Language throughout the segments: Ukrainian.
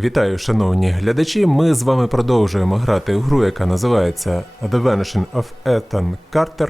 Вітаю, шановні глядачі. Ми з вами продовжуємо грати у гру, яка називається The Vanishing of Ethan Carter.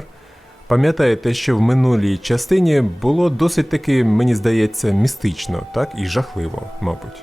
Пам'ятаєте, що в минулій частині було досить таки, мені здається, містично, так і жахливо, мабуть,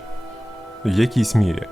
в якійсь мірі.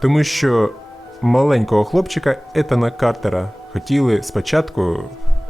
Тому що маленького хлопчика Етана Картера хотіли спочатку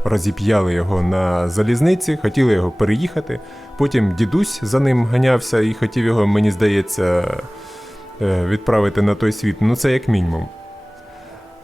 розіп'яли його на залізниці, хотіли його переїхати. Потім дідусь за ним ганявся і хотів його, мені здається, відправити на той світ. Ну, це як мінімум.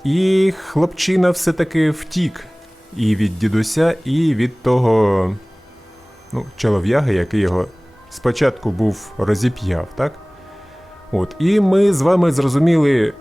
І хлопчина все-таки втік і від дідуся, і від того ну, чолов'яги, який його спочатку був розіп'яв, так? От, і ми з вами зрозуміли,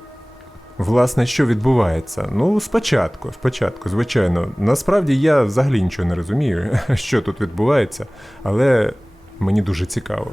власне, що відбувається. Ну, спочатку, спочатку, звичайно. Насправді я взагалі нічого не розумію, що тут відбувається, але мені дуже цікаво.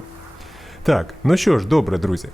Так, ну що ж, добре, друзі.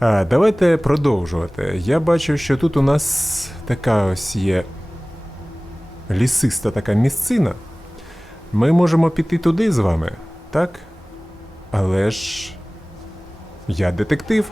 А, давайте продовжувати. Я бачу, що тут у нас така ось є лісиста така місцина. Ми можемо піти туди з вами, так? Але ж я детектив.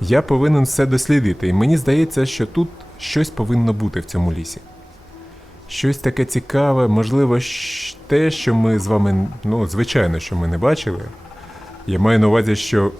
Я повинен все дослідити, і мені здається, що тут щось повинно бути в цьому лісі. Щось таке цікаве, можливо, те, що ми з вами, ну, звичайно, що ми не бачили. Я маю на увазі, що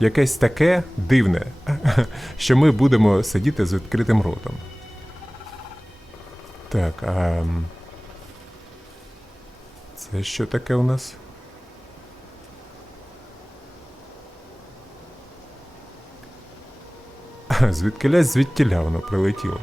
якесь таке дивне, що ми будемо сидіти з відкритим ротом. Так, а. Це що таке у нас? Звідкилясь звідтіля воно прилетіло.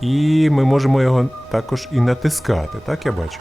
І ми можемо його також і натискати, так я бачу?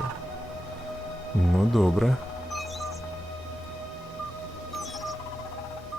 Ну, добре.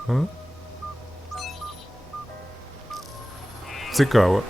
А? Цікаво.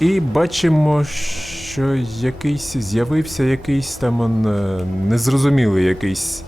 І бачимо, що якийсь з'явився якийсь там он, е, незрозумілий якийсь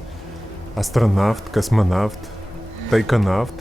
астронавт, космонавт, тайконавт,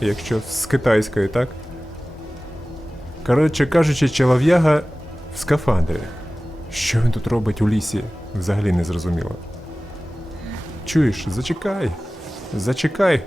якщо з китайської, так? Коротше кажучи, чолов'яга в скафандрі. Що він тут робить у лісі? Взагалі не зрозуміло. Чуєш, зачекай. Зачекай.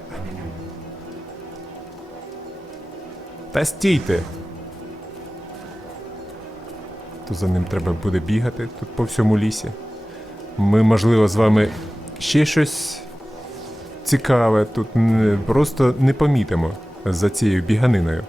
Та стійте. То за ним треба буде бігати тут по всьому лісі. Ми, можливо, з вами ще щось цікаве тут просто не помітимо за цією біганиною.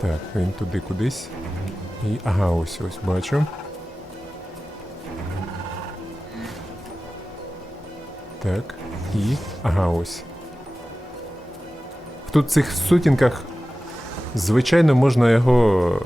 Так, він туди кудись. І. Ага, ось ось бачу. Так. І. Ага, ось. В тут цих сутінках, звичайно, можна його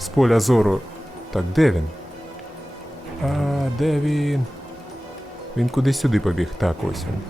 з поля зору. Так, де він? А, де він? Він кудись сюди побіг. Так, ось він.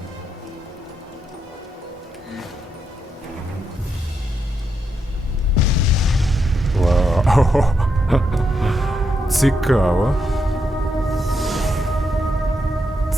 Вау. Цікаво.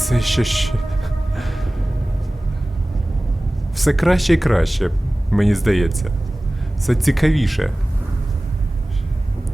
Це ще ще. Все краще і краще, мені здається. Все цікавіше.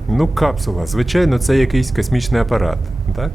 Ну, капсула. Звичайно, це якийсь космічний апарат, так?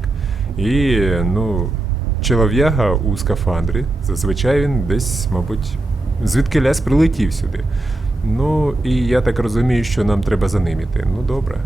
І, ну, чолов'яга у скафандрі. Зазвичай він десь, мабуть, звідки ляс прилетів сюди. Ну, і я так розумію, що нам треба за ним іти. Ну, добре.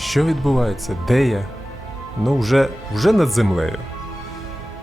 Що відбувається? Де я? Ну, вже, вже над землею.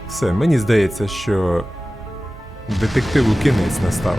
Все, мені здається, що детективу кінець настав.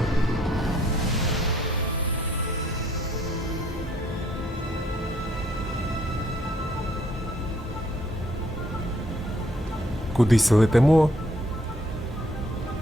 Кудись летимо.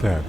Так.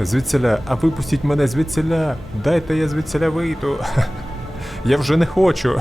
Звідсіля, а випустіть мене звідсіля. Дайте я звідсіля вийду. Я вже не хочу.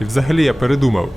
І взагалі я передумав.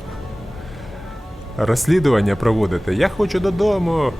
Розслідування проводити. Я хочу додому.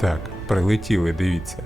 Так, прилетіли, дивіться.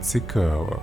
Цікаво.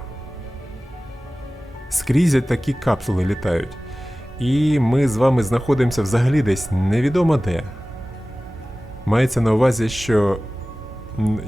Скрізь такі капсули літають. І ми з вами знаходимося взагалі десь невідомо де. Мається на увазі, що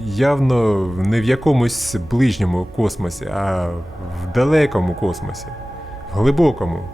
явно не в якомусь ближньому космосі, а в далекому космосі, в глибокому.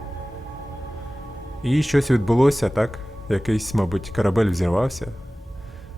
І щось відбулося, так? Якийсь, мабуть, корабель взірвався,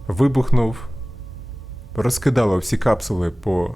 вибухнув, розкидало всі капсули по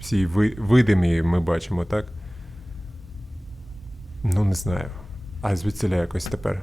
всій ви- видимі, ми бачимо, так? Ну, не знаю. А звідсіля якось тепер.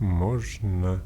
Можна.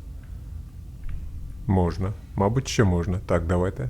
Можна. Мабуть, що можна. Так, давайте.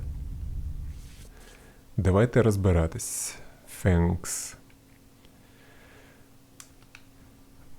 Давайте розбиратись. Thanks.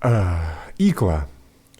А, ікла.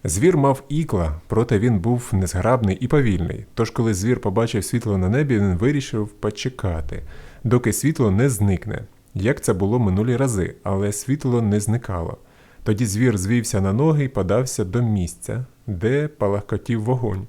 Звір мав ікла, проте він був незграбний і повільний. Тож, коли звір побачив світло на небі, він вирішив почекати, доки світло не зникне, як це було минулі рази, але світло не зникало. Тоді звір звівся на ноги і подався до місця, де палахкотів вогонь.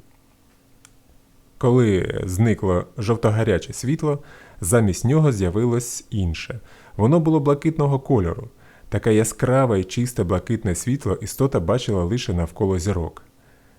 Коли зникло жовтогаряче світло, замість нього з'явилось інше. Воно було блакитного кольору. Таке яскраве і чисте блакитне світло істота бачила лише навколо зірок.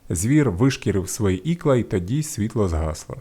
Звір вишкірив свої ікла, і тоді світло згасло.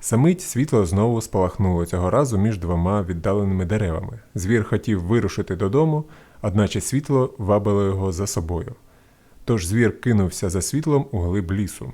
Самить світло знову спалахнуло цього разу між двома віддаленими деревами. Звір хотів вирушити додому, одначе світло вабило його за собою. Тож звір кинувся за світлом у глиб лісу.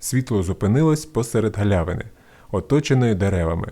Світло зупинилось посеред галявини, оточеної деревами.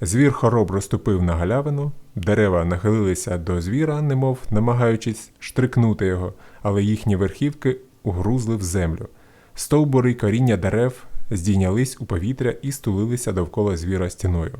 Звір хоробро ступив на галявину, дерева нахилилися до звіра, немов намагаючись штрикнути його, але їхні верхівки угрузли в землю. Стовбури й коріння дерев здійнялись у повітря і стулилися довкола звіра стіною.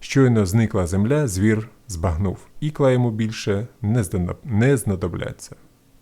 Щойно зникла земля, звір збагнув. Ікла йому більше не, знадобляться.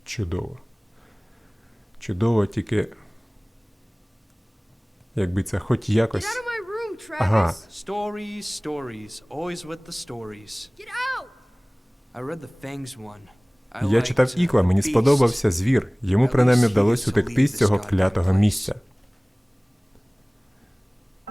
Чудово. Чудово, тільки. Якби це хоч якось. Ага. Stories, stories, always with the stories. Get out! I read the Fangs one. Я читав ікла, мені сподобався звір. Йому принаймні вдалося утекти з цього клятого місця.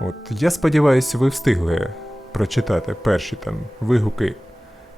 От я сподіваюся, ви встигли прочитати перші там вигуки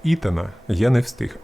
Ітана. Я не встиг.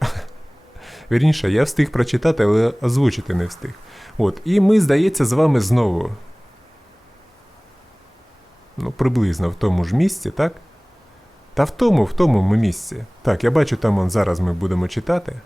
Вірніше, я встиг прочитати, але озвучити не встиг. От, і ми, здається, з вами знову. Ну, приблизно в тому ж місці, так? Та в тому, в тому ми місці. Так, я бачу, там он зараз ми будемо читати.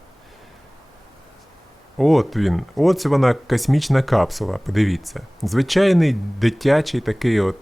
От він, от вона космічна капсула, подивіться. Звичайний дитячий такий от,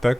так?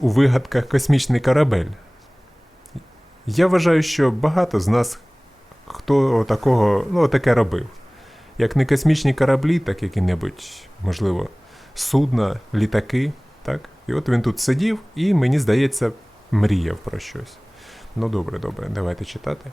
У вигадках космічний корабель. Я вважаю, що багато з нас хто такого, ну, таке робив. Як не космічні кораблі, так які-небудь, можливо, судна, літаки, так? І от він тут сидів і, мені здається, мріяв про щось. Ну, добре, добре, давайте читати.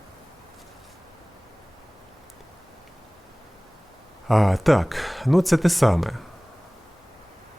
А, так, ну це те саме.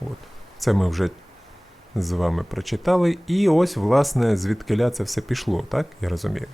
От, це ми вже з вами прочитали. І ось, власне, звідкиля це все пішло, так? Я розумію.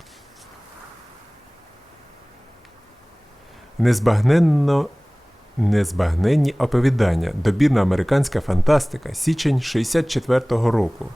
Незбагненно. Незбагненні оповідання. Добірна американська фантастика. Січень 64-го року.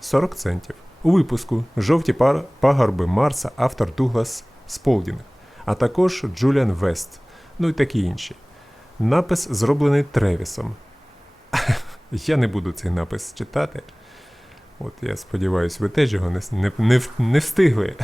40 центів. У випуску Жовті пагорби Марса автор Дуглас Сполдінг, а також Джуліан Вест, ну і такі інші. Напис зроблений Тревісом. Я не буду цей напис читати. От я сподіваюся, ви теж його не, не, не, не встигли.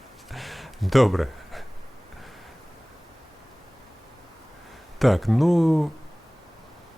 Добре. Так, ну.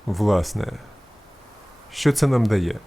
Власне. Що це нам дає?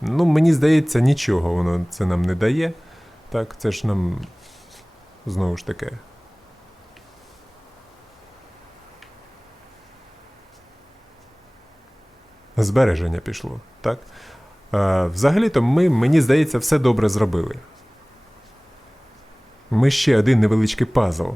Ну, мені здається, нічого воно це нам не дає. Так, це ж нам знову ж таки. Збереження пішло, так? Взагалі-то ми, мені здається, все добре зробили. Ми ще один невеличкий пазл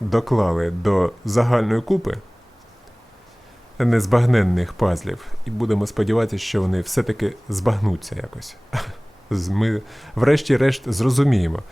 доклали до загальної купи незбагненних пазлів, і будемо сподіватися, що вони все-таки збагнуться якось. Ми, врешті-решт, зрозуміємо.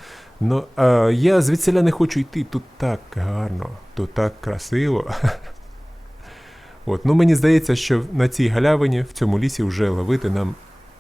Ну, а я звідсіля не хочу йти, тут так гарно, тут так красиво. От, ну мені здається, що на цій галявині, в цьому лісі, вже ловити нам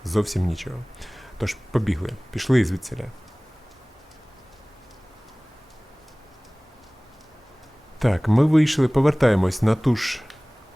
зовсім нічого. Тож побігли, пішли звідсіля. Так, ми вийшли, повертаємось на ту ж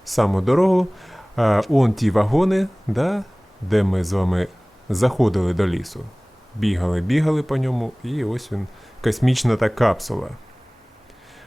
саму дорогу. А, он ті вагони, да, де ми з вами заходили до лісу. Бігали, бігали по ньому, і ось він, космічна та капсула.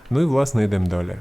Ну і власне йдемо далі.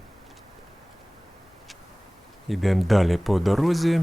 Йдемо далі по дорозі.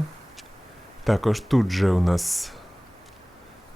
Також тут же у нас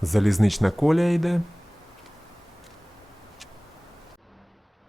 залізнична колія йде.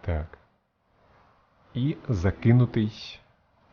Так. І закинутий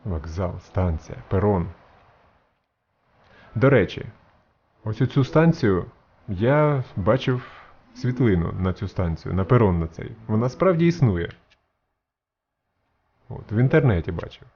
вокзал, станція, перон. До речі, ось цю станцію я бачив світлину на цю станцію, на перон на цей. Вона справді існує. От, в інтернеті бачив.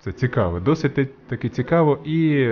Це цікаво, досить таки цікаво і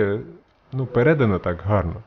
ну, передано так гарно.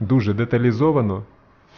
Дуже деталізовано,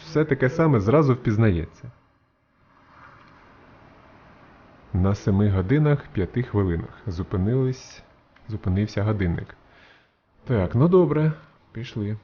все таке саме зразу впізнається. На 7 годинах 5 хвилинах зупинились, зупинився годинник. Так, ну добре, пішли.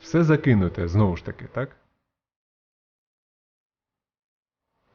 Все закинуте знову ж таки, так?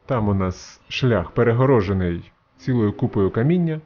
Там у нас шлях перегорожений цілою купою каміння.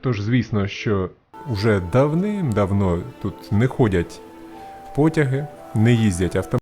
Тож, звісно, що уже давним-давно тут не ходять потяги, не їздять автомобілі.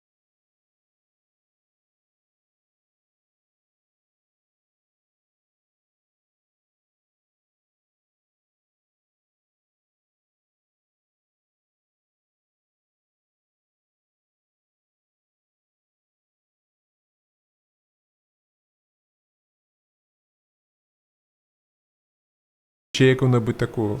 Ще яку-небудь таку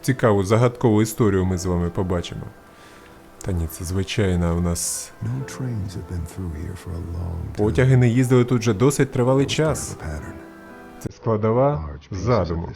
цікаву загадкову історію ми з вами побачимо. Та ні, це звичайно у нас потяги не їздили тут вже досить тривалий час. Це складова задуму.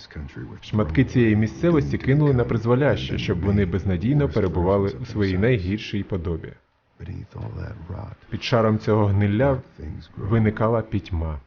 Шматки цієї місцевості кинули на призволяще, щоб вони безнадійно перебували у своїй найгіршій подобі. Під шаром цього гнилля виникала пітьма.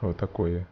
Отакої.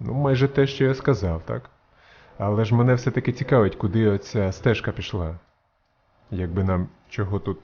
Ну, майже те, що я сказав, так? Але ж мене все-таки цікавить, куди оця стежка пішла. Якби нам чого тут.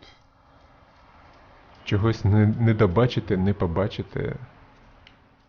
Чогось не, не добачити, не побачити,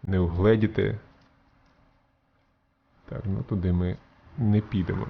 не угледіти. Так, ну туди ми не підемо.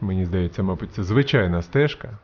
Мені здається, мабуть, це звичайна стежка.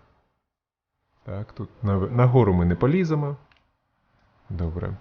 Так, тут нагору ми не поліземо. Добре.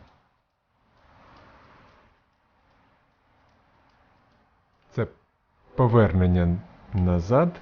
Це повернення назад.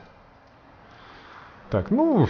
Так, ну.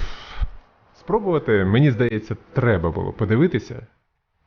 Спробувати, мені здається, треба було подивитися,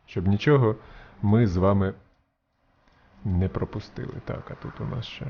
щоб нічого ми з вами не пропустили. Так, а тут у нас ще.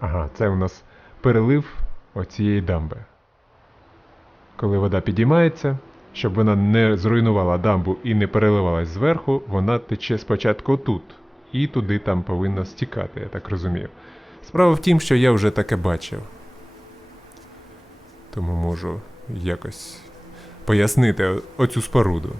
Ага, це у нас перелив оцієї дамби. Коли вода підіймається, щоб вона не зруйнувала дамбу і не переливалась зверху, вона тече спочатку тут. І туди там повинна стікати, я так розумію. Справа в тім, що я вже таке бачив. Тому можу якось пояснити оцю споруду.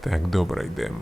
Так, добре, йдемо.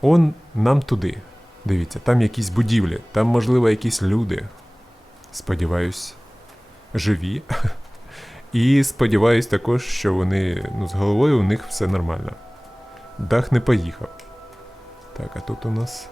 Он нам туди. Дивіться, там якісь будівлі, там, можливо, якісь люди. Сподіваюсь, живі. І сподіваюсь також, що вони, ну, з головою у них все нормально. Дах не поїхав. Так, а тут у нас.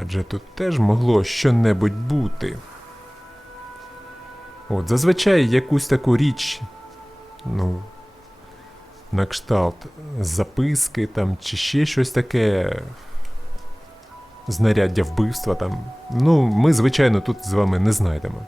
Адже тут теж могло щонебудь бути. От, зазвичай якусь таку річ, ну, на кшталт записки там чи ще щось таке. Знаряддя вбивства там. Ну, ми, звичайно, тут з вами не знайдемо.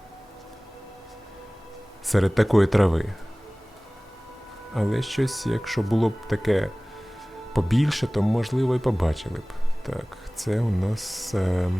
Серед такої трави. Але щось, якщо було б таке побільше, то можливо і побачили б. Так, це у нас е,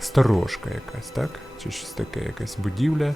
сторожка якась, так? Чи щось таке, якась будівля.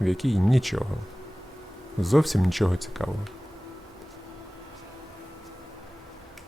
В якій нічого. Зовсім нічого цікавого.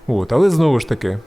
От, але знову ж таки,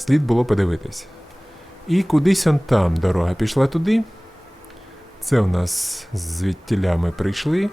Слід було подивитись. І кудись он там дорога пішла туди. Це у нас звідтіля ми прийшли.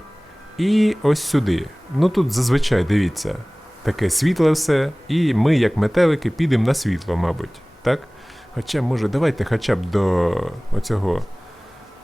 І ось сюди. Ну тут зазвичай дивіться, таке світле все, і ми, як метелики, підемо на світло, мабуть. Так? Хоча, може, давайте хоча б до оцього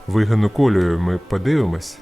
вигону колію ми подивимось.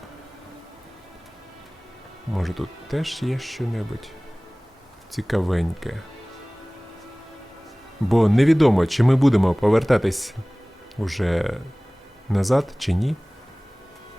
Може тут теж є що-небудь цікавеньке. Бо невідомо, чи ми будемо повертатись уже назад, чи ні,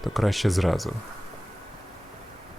то краще зразу.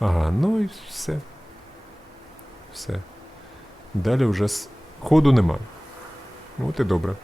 Ага, ну і все. Все. Далі вже ходу нема. От і добре.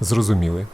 Зрозуміли.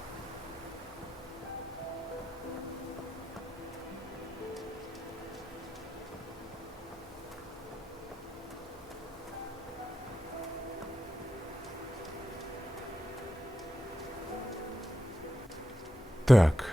Так.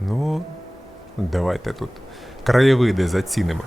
Ну, давайте тут краєвиди зацінимо.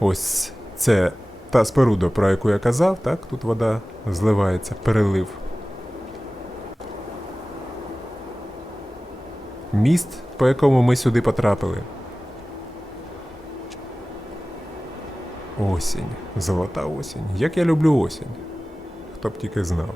Ось це та споруда, про яку я казав, так? Тут вода зливається, перелив. Міст, по якому ми сюди потрапили. Осінь. Золота осінь. Як я люблю осінь. Хто б тільки знав.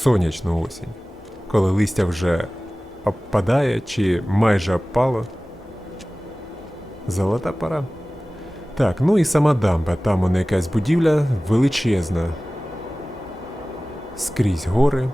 Сонячну осінь. Коли листя вже обпадає чи майже обпало. Золота пора. Так, ну і сама дамба. Там вона якась будівля величезна. Скрізь гори.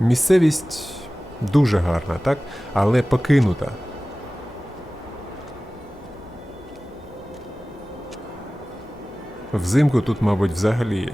Місцевість дуже гарна, так? Але покинута. Взимку тут, мабуть, взагалі.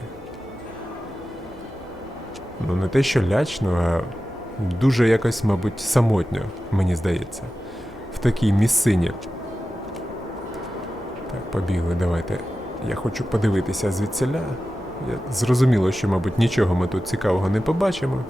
Ну, не те, що лячно, а дуже якось, мабуть, самотньо, мені здається. В такій місцині. Так, побігли, давайте. Я хочу подивитися звідсиля. Я зрозуміло, що, мабуть, нічого ми тут цікавого не побачимо.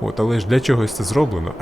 От, але ж для чогось це зроблено.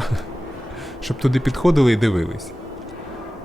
Щоб туди підходили і дивились.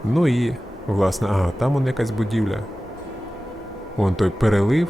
Ну і, власне, ага, там он якась будівля. Вон той перелив.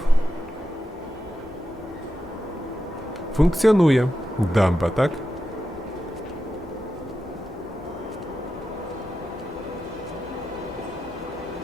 Функціонує дамба, так?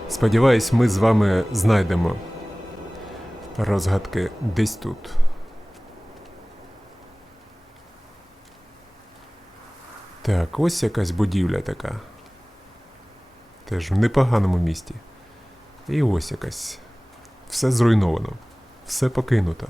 Сподіваюсь, ми з вами знайдемо розгадки десь тут. Так, ось якась будівля така. Теж в непоганому місті. І ось якась. Все зруйновано. Все покинуто.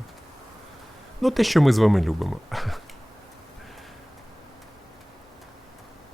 Ну, те, що ми з вами любимо.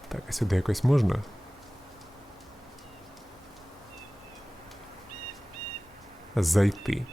Так, а сюди якось можна? Зайти.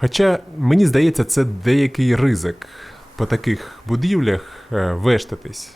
Хоча, мені здається, це деякий ризик по таких будівлях е, вештатись.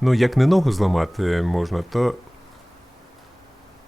Ну, як не ногу зламати можна, то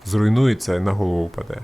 зруйнується на голову впаде.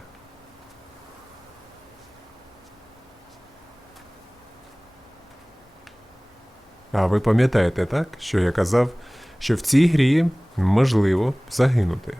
А ви пам'ятаєте, так, що я казав, що в цій грі можливо загинути.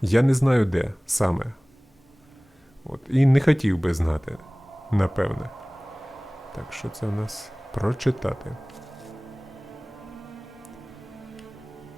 Я не знаю де саме. От, і не хотів би знати, напевне. Так, що це у нас прочитати?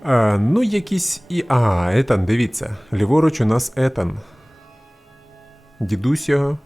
А, ну, якісь і. А, Етан, дивіться. Ліворуч у нас Етан. Дідусь його.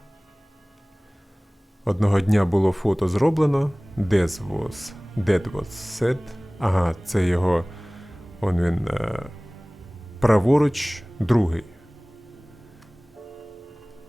Одного дня було фото зроблено. Death was, Dead was said. Ага, це його. Он він. Е, праворуч, другий.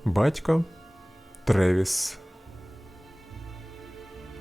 Батько. Тревіс.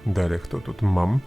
Далі хто тут? Мам.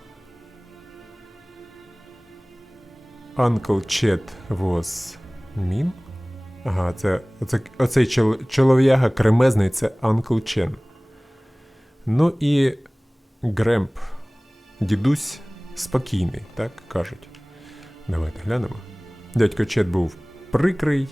Uncle Chet was mean. Ага, це, оце, оцей чол, чолов'яга кремезний це Uncle Чен. Ну і Гремп. Дідусь спокійний, так кажуть. Давайте глянемо. Дядько Чет був прикрий,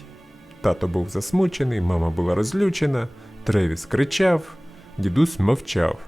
тато був засмучений, мама була розлючена, Тревіс кричав, дідусь мовчав.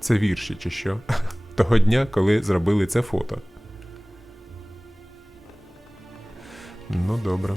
Це вірші чи що? Того дня, коли зробили це фото. Ну, добре.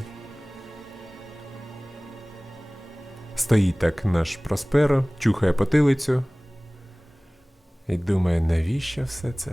Стоїть так наш Просперо, чухає потилицю. І думає, навіщо все це?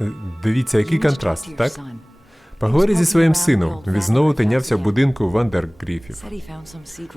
Е, Дивіться, який контраст, так? Поговори зі своїм сином. Він знову тинявся в будинку Вандергріфів.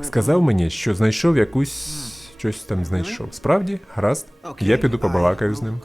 Сказав мені, що знайшов якусь. щось там знайшов. Справді? Гаразд? Я піду побалакаю з ним.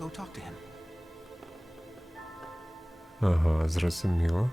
Ага, зрозуміло.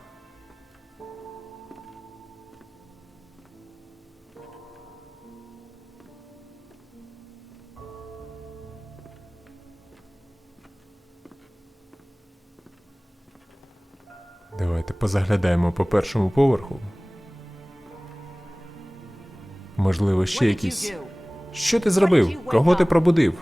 Давайте позаглядаємо по першому поверху. Можливо, ще якісь. Що ти зробив? Кого ти пробудив?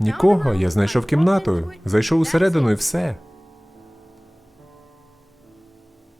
Нікого, я знайшов кімнату, зайшов усередину і все.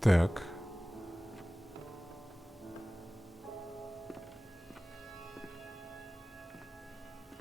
Так.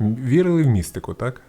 Вірили в містику, так?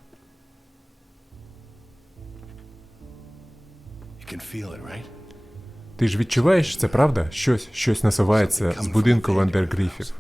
You can feel it, right? Ти ж відчуваєш, це правда? Щось, щось насувається з будинку Вандергріфів.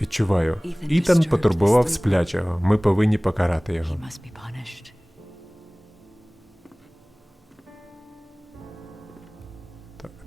Відчуваю. Ітан потурбував сплячого. Ми повинні покарати його.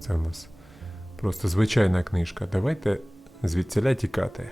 Це у нас просто звичайна книжка. Давайте звідсіля тікати.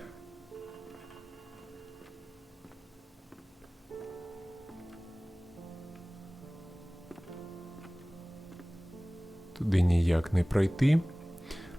Туди ніяк не пройти.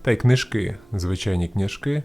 Та й книжки, звичайні книжки.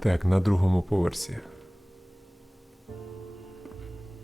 Так, на другому поверсі.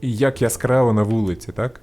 І як яскраво на вулиці, так?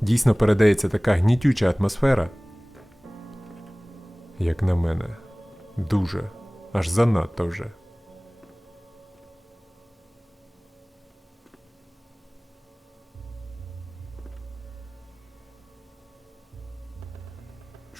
Дійсно передається така гнітюча атмосфера. Як на мене. Дуже. Аж занадто вже.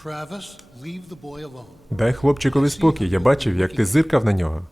Travis, leave the boy alone. Дай хлопчикові спокій, я бачив, як ти зиркав на нього.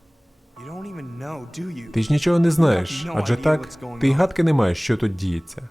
Ти ж нічого не знаєш, адже так, ти й гадки не маєш, що тут діється.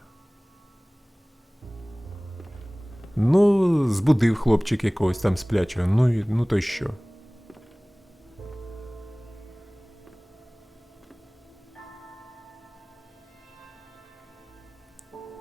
Ну, збудив хлопчик якогось там сплячого, ну, і- ну то що.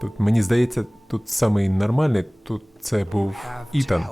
Тут, мені здається, тут самий нормальний, тут це був Ітан.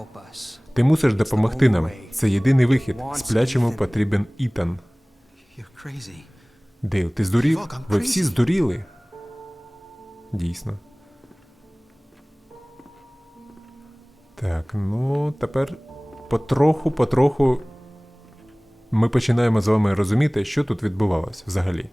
Ти мусиш допомогти нам. Це єдиний вихід. Сплячому потрібен Ітан. Дейл, ти здурів? Ви всі здуріли? Дійсно. Так, ну тепер потроху, потроху ми починаємо з вами розуміти, що тут відбувалося взагалі.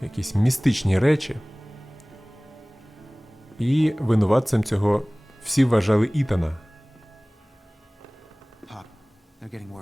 Якісь містичні речі. І винуватцем цього всі вважали Ітана.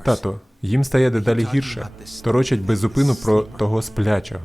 Тато, їм стає дедалі гірше. Торочать беззупину про того сплячого.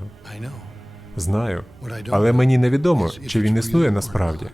Знаю. Але мені невідомо, чи він існує насправді.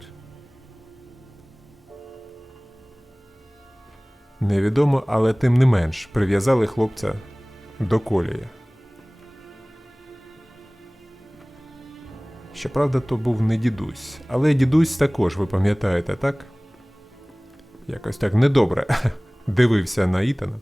Невідомо, але тим не менш прив'язали хлопця до колії. Щоправда, то був не дідусь. Але дідусь також, ви пам'ятаєте, так? Якось так недобре дивився на Ітана.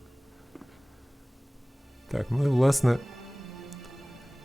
Так, ну і власне,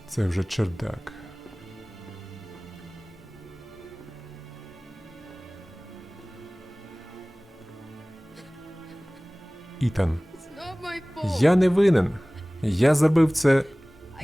це вже чердак. Ітан. Я не винен. Я зробив це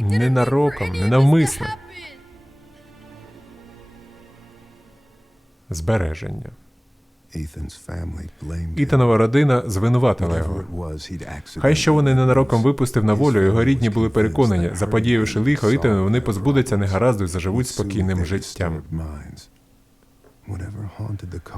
ненароком, ненавмисно. Збереження. Ітанова родина звинуватила його. Хай що вони ненароком випустив на волю, його рідні були переконані, заподіявши лихо Ітану, вони позбудуться негаразду і заживуть спокійним життям.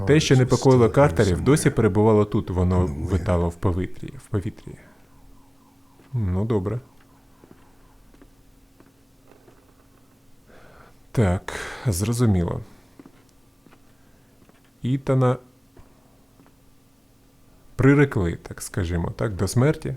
Те, що непокоїло Картерів, досі перебувало тут, воно витало в повітрі. В повітрі. Ну, добре. Так, зрозуміло. Ітана прирекли, так скажімо, так, до смерті.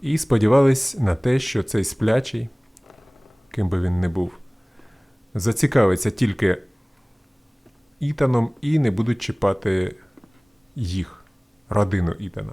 і сподівались на те, що цей сплячий, ким би він не був, зацікавиться тільки Ітаном і не будуть чіпати їх, родину Ітана.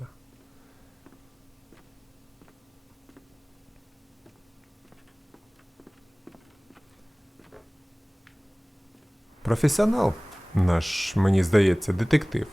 Професіонал, наш, мені здається, детектив,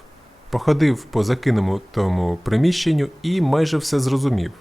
походив по закинутому приміщенню і майже все зрозумів,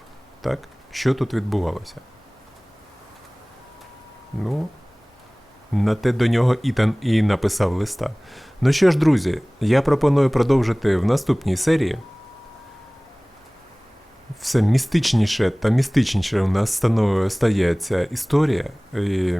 так, що тут відбувалося. Ну, на те до нього Ітан і написав листа. Ну що ж, друзі, я пропоную продовжити в наступній серії. Все містичніше та містичніше у нас стає ця історія. І,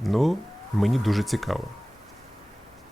ну, мені дуже цікаво.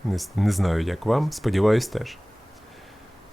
Не, не знаю, як вам, сподіваюсь, теж.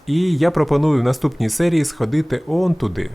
І я пропоную в наступній серії сходити он туди,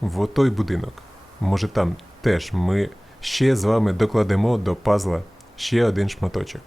в той будинок. Може там теж ми ще з вами докладемо до пазла ще один шматочок.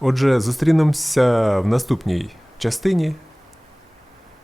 Отже, зустрінемося в наступній частині.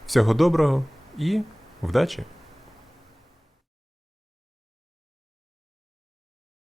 Всього доброго і вдачі!